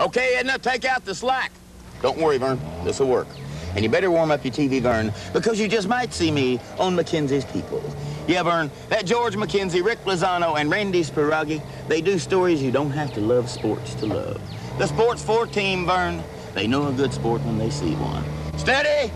Okay, Edna, take out the slack. Don't worry, Vern. This'll work. And you better warm up your TV, Vern, because you just might see me on McKenzie's People. Yeah, Vern, that George McKenzie, Rick Lozano, and Randy Spiraghi, they do stories you don't have to love sports to love. The Sports 4 team, Vern, they know a good sport when they see one. Steady!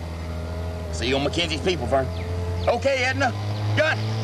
See you on McKenzie's People, Vern. Okay, Edna. Got it.